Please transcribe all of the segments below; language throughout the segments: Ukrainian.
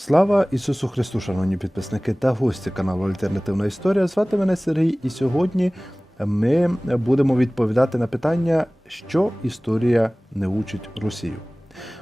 Слава Ісусу Христу, шановні підписники та гості каналу Альтернативна Історія. Звати мене Сергій, і сьогодні ми будемо відповідати на питання, що історія не учить Росію.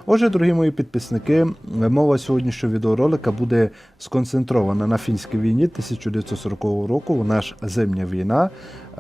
Отже, дорогі мої підписники, мова сьогоднішнього відеоролика буде сконцентрована на фінській війні 1940 року. Вона зимня війна.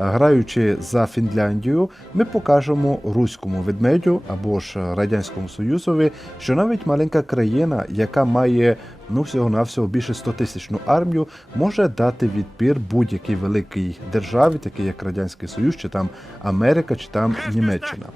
Граючи за Фінляндію, ми покажемо руському ведмедю або ж радянському союзові, що навіть маленька країна, яка має ну всього навсього більше 100 тисячну армію, може дати відпір будь-якій великій державі, такій як Радянський Союз, чи там Америка, чи там Німеччина.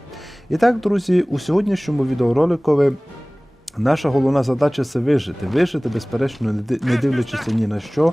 І так, друзі, у сьогоднішньому відеороликові наша головна задача це вижити. Вижити, безперечно, не дивлячись ні на що,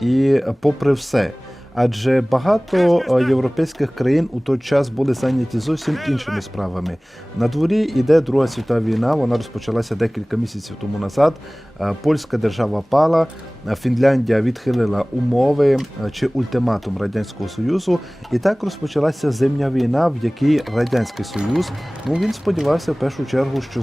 і попри все. Адже багато е, європейських країн у той час були зайняті зовсім іншими справами. На дворі йде Друга світова війна. Вона розпочалася декілька місяців тому назад. Е, Польська держава пала, е, Фінляндія відхилила умови чи ультиматум радянського союзу. І так розпочалася зимня війна, в якій радянський союз ну він сподівався в першу чергу, що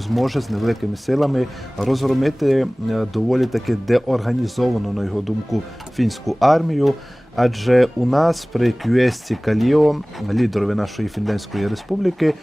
зможе з невеликими силами розгромити доволі таки деорганізовану, на його думку, фінську армію. Адже у нас при Кюесті Каліо, лідерові нашої Фінляндської республіки,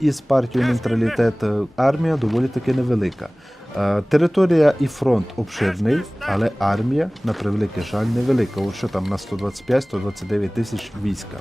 із партією нейтралітет е, армія доволі таки невелика. Е, Територія і фронт обширний, але армія, на превеликий жаль, невелика. От що там на 125-129 тисяч війська.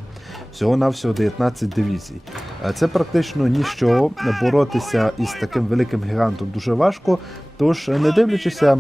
Всього навсього 19 дивізій. Е, Це практично ніщо. Боротися із таким великим гігантом дуже важко. Тож, не дивлячися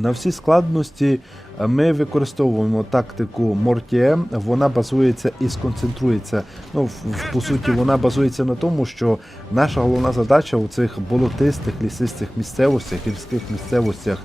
на всі складності е, ми використовуємо тактику Мортє. Вона базується і сконцентрується. Ну, по суті, вона базується на тому, що наша головна задача у цих болотистих лісистих місцевостях, гірських місцевостях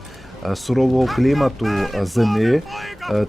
е, сурового клімату е, зими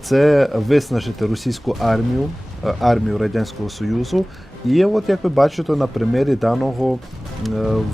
це виснажити російську армію, армію Радянського Союзу. І от як ви бачите на примірі даного е,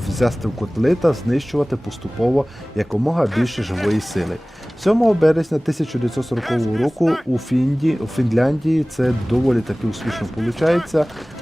взяти в котли та знищувати поступово якомога більше живої сили. 7 березня 1940 року у Фінді, у Фінляндії це доволі таки успішно виходить.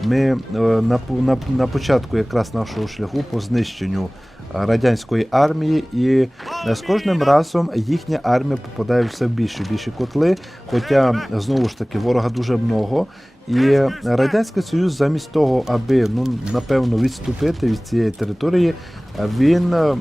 Ми е, на, на, на початку якраз нашого шляху по знищенню радянської армії, і е, з кожним разом їхня армія попадає все більше і більше котли. Хоча знову ж таки ворога дуже много. І Радянський Союз, замість того, аби ну напевно відступити від цієї території, е, він е,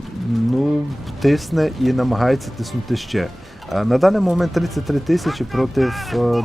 ну тисне і намагається тиснути ще. Е, На даний момент 33 тисячі проти е,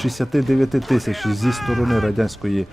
69 тисяч зі сторони радянської.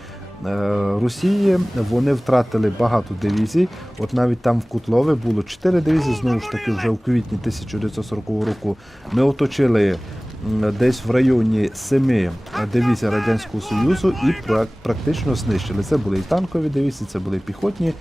е, Росії вони втратили багато дивізій. От навіть там в Кутлові було 4 дивізії. Знову ж таки, вже у квітні 1940 року ми оточили десь в районі семи дивізій Радянського Союзу і пра- практично знищили. Це були і танкові дивізії, це були і піхотні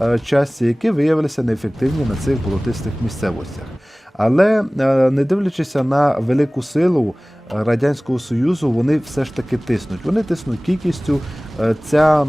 е, часті, які виявилися неефективні на цих болотистих місцевостях. Але е, не дивлячися на велику силу е, Радянського Союзу, вони все ж таки тиснуть. Вони тиснуть кількістю. Е, Ця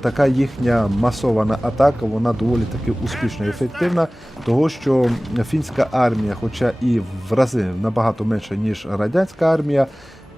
така їхня масована атака, вона доволі таки успішна і ефективна, того що фінська армія, хоча і в рази набагато менша, ніж радянська армія.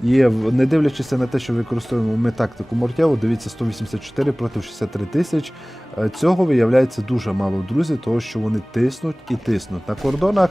І не дивлячись на те, що використовуємо ми тактику Мортєву, дивіться 184 проти 63 тисяч. е, Цього виявляється дуже мало, друзі, того що вони тиснуть і тиснуть на кордонах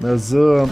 з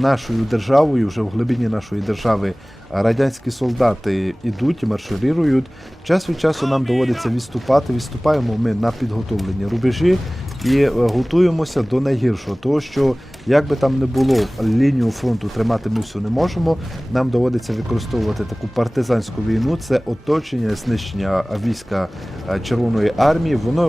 нашою державою, вже в глибині нашої держави. Радянські солдати ідуть і марширують. Час від часу нам доводиться відступати. Відступаємо ми на підготовлені рубежі і е, готуємося до найгіршого, того що як би там не було, лінію фронту тримати ми всю не можемо. Нам доводиться використовувати таку партизанську війну. Це оточення, знищення війська е, Червоної армії. Воно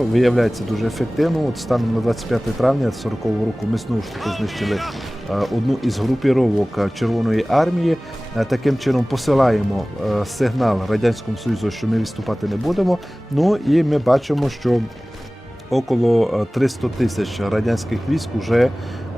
виявляється дуже ефективно. От станом на 25 травня 40-го року ми знову ж таки знищили е, одну із групіровок е, Червоної армії. Таким чином посилаємо сигнал радянському союзу, що ми відступати не будемо. Ну і ми бачимо, що около е, 300 тисяч радянських військ уже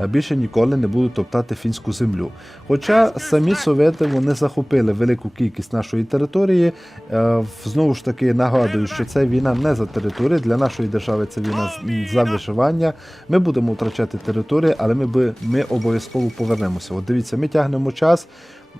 е, більше ніколи не будуть топтати фінську землю. Хоча самі совєти вони захопили велику кількість нашої території. Е, Знову ж таки нагадую, що це війна не за територію. Для нашої держави це війна за виживання. Ми будемо втрачати території, але ми би ми обов'язково повернемося. От дивіться, ми тягнемо час.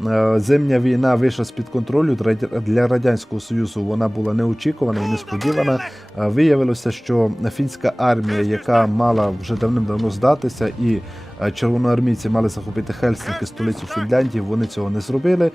Е, зимня війна вийшла з-під контролю для Радянського Союзу. Вона була неочікувана і несподівана. Е, Виявилося, що фінська армія, яка мала вже давним-давно здатися, і е, червоноармійці мали захопити Хельсінки, столицю Фінляндії. Вони цього не зробили.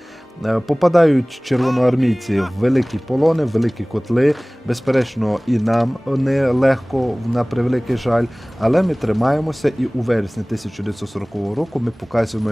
Попадають червоноармійці в великі полони, в великі котли. Безперечно, і нам не легко на превеликий жаль, але ми тримаємося. І у вересні 1940 року ми показуємо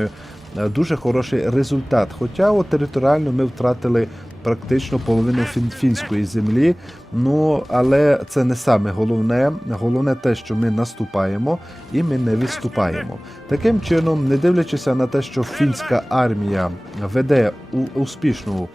дуже хороший результат. Хоча от територіально ми втратили практично половину фін- фінської землі. Ну але це не саме головне. Головне те, що ми наступаємо і ми не відступаємо. Таким чином, не дивлячись на те, що фінська армія веде у- успішну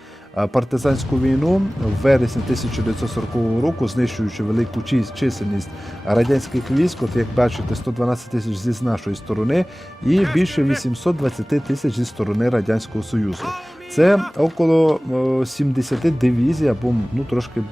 партизанську війну в вересні 1940 року, знищуючи велику чисельність радянських військ, от як бачите, 112 тисяч зі нашої сторони і більше 820 тисяч зі сторони Радянського Союзу. Це около е, 70 дивізій або ну трошки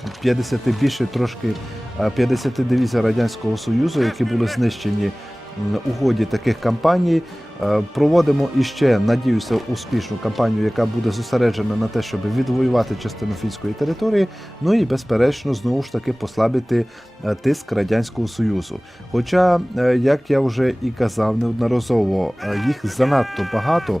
50 більше трошки е, 50 дивізій Радянського Союзу, які були знищені м, у ході таких кампаній. Е, Проводимо іще, надіюся, успішну кампанію, яка буде зосереджена на те, щоб відвоювати частину фінської території. Ну і безперечно, знову ж таки послабити е, тиск Радянського Союзу. Хоча, е, як я вже і казав неодноразово, їх занадто багато.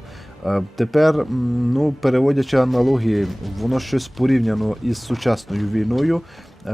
Тепер, ну, переводячи аналогії, воно щось порівняно із сучасною війною,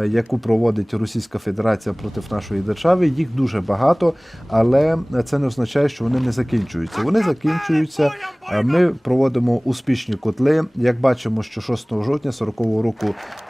яку проводить Російська Федерація проти нашої держави. Їх дуже багато, але це не означає, що вони не закінчуються. Вони закінчуються. е, Ми проводимо успішні котли. Як бачимо, що 6 жовтня 40-го року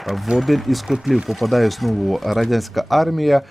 е, в один із котлів попадає знову радянська армія.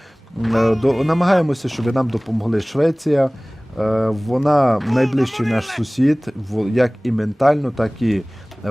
Е, намагаємося, щоб нам допомогли Швеція. Е, Вона найближчий наш сусід, як і ментально, так і е,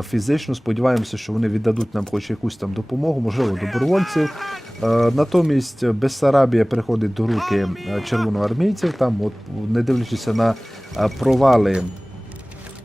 фізично. Сподіваємося, що вони віддадуть нам хоч якусь там допомогу, можливо, добровольців. Е, Натомість Бессарабія приходить до руки е, червоноармійців. Там, от, не дивлячись на е, провали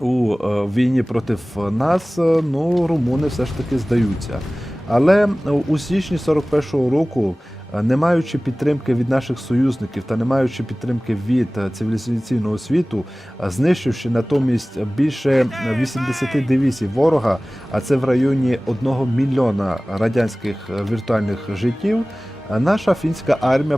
у е, війні проти нас, е, ну, румуни все ж таки здаються. Але е, у січні 41-го року, е, не маючи підтримки від наших союзників та не маючи підтримки від е, цивілізаційного світу, е, знищивши натомість більше 80 дивізій ворога, а це в районі 1 мільйона радянських е, віртуальних життів, е, наша фінська армія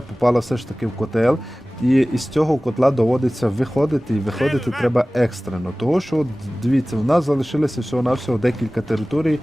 попала все ж таки в котел, і із цього котла доводиться виходити, і виходити треба екстрено. Того, що дивіться, у нас залишилося всього-навсього декілька територій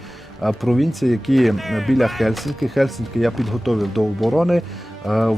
провінцій, які біля Хельсінки. Хельсінки я підготовив до оборони.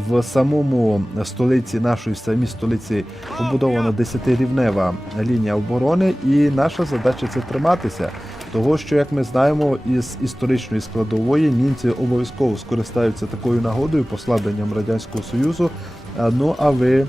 В самому столиці нашої самій столиці побудована 10-рівнева лінія оборони, і наша задача це триматися. Того, що, як ми знаємо, із історичної складової німці обов'язково скористаються такою нагодою, послабленням Радянського Союзу. Ну а ви,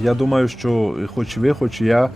я думаю, що хоч ви, хоч я,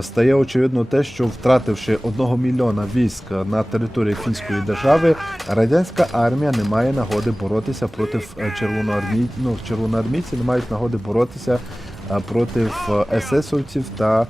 стає очевидно те, що втративши одного мільйона військ на території фінської держави, радянська армія не має нагоди боротися проти е, червоноармій... ну, червоноармійці не мають нагоди боротися проти е, есесовців та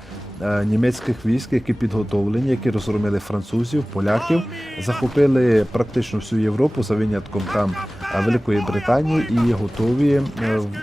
німецьких військ, які підготовлені, які розгромили французів, поляків, захопили практично всю Європу за винятком там е, Великої Британії і готові е,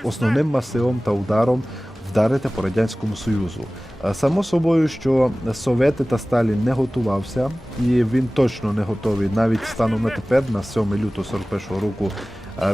основним масивом та ударом вдарити по радянському союзу. Е, Само собою, що Совети та Сталін не готувався, і він точно не готовий навіть станом на тепер, на 7 лютого 41 року.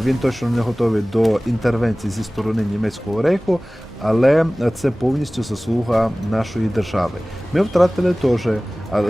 Він точно не готовий до інтервенції зі сторони німецького рейху, але це повністю заслуга нашої держави. Ми втратили теж. А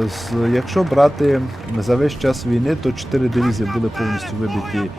якщо брати за весь час війни, то чотири дивізії були повністю вибиті е,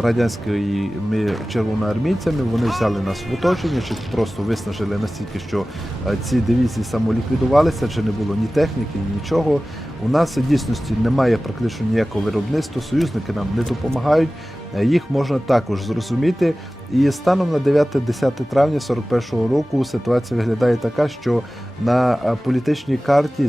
радянськими червоноармійцями. Вони взяли нас в оточення, чи просто виснажили настільки, що е, ці дивізії самоліквідувалися, чи не було ні техніки, ні нічого. У нас дійсності немає практично ніякого виробництва, союзники нам не допомагають. Е, Їх можна також зрозуміти. І станом на 9-10 травня 41-го року ситуація виглядає така, що на е, політичній карті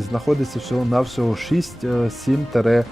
знаходиться всього-навсього 6-7 тере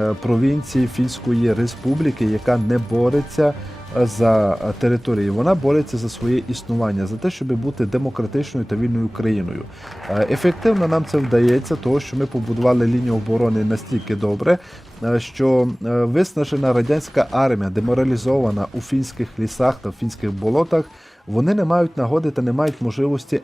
м, провінцій Фінської республіки, яка не бореться е, за території. Вона бореться за своє існування, за те, щоб бути демократичною та вільною країною. Е, Ефективно нам це вдається, того що ми побудували лінію оборони настільки добре, е, що е, виснажена радянська армія, деморалізована у фінських лісах та фінських болотах, вони не мають нагоди та не мають можливості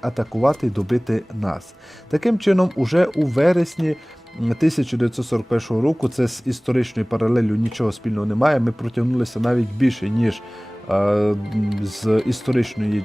атакувати і добити нас. Таким чином, уже у вересні. 1941 року це з історичною паралелью нічого спільного немає. Ми протягнулися навіть більше, ніж е, з історичної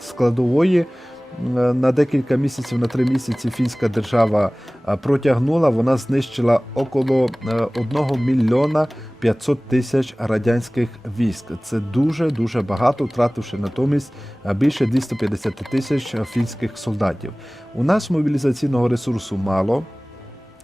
складової. Е, На декілька місяців, на три місяці фінська держава е, протягнула. Вона знищила около 1 мільйона 500 тисяч радянських військ. Це дуже дуже багато, втративши натомість е, більше 250 тисяч е, фінських солдатів. У нас мобілізаційного ресурсу мало.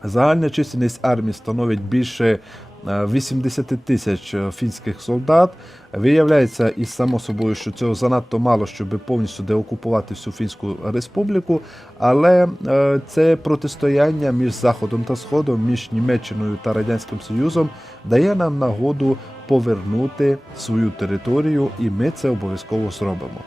Загальна чисельність армії становить більше 80 тисяч е, фінських солдат. Виявляється, і само собою, що цього занадто мало, щоб повністю деокупувати всю Фінську республіку. Але е, це протистояння між Заходом та Сходом, між Німеччиною та Радянським Союзом дає нам нагоду повернути свою територію, і ми це обов'язково зробимо.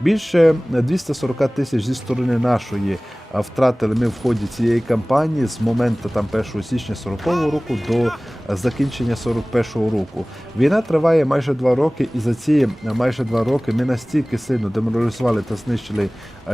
Більше 240 тисяч зі сторони нашої втратили ми в ході цієї кампанії з моменту там 1 січня 40-го року до закінчення 41-го року. Війна триває майже два роки, і за ці майже два роки ми настільки сильно деморалізували та знищили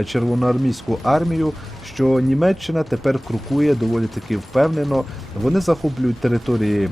червоноармійську армію, що Німеччина тепер крокує доволі таки впевнено. Вони захоплюють території е,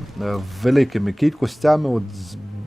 великими кількостями. От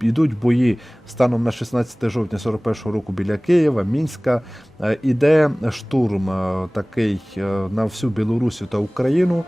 Ідуть бої станом на 16 жовтня 41-го року біля Києва, Мінська. Е, Іде штурм е, такий е, на всю Білорусі та Україну.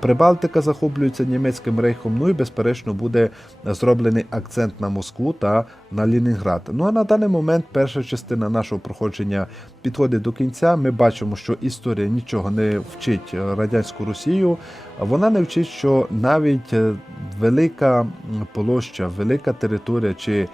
Прибалтика захоплюється німецьким рейхом. Ну і безперечно буде зроблений акцент на Москву та на Лінінград. Ну а на даний момент перша частина нашого проходження підходить до кінця. Ми бачимо, що історія нічого не вчить радянську Росію. Вона не вчить, що навіть е, велика площа, велика територія чи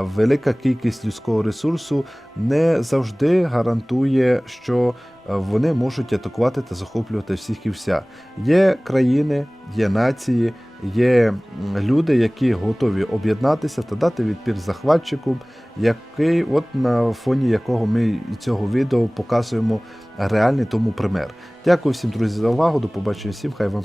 велика кількість людського ресурсу не завжди гарантує, що е, вони можуть атакувати та захоплювати всіх і вся. Є країни, є нації, є люди, які готові об'єднатися та дати відпір захватчику, який, от на фоні якого ми цього відео показуємо реальний тому пример. Дякую всім, друзі, за увагу. До побачення всім. Хай вам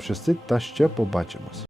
щастить та ще побачимось.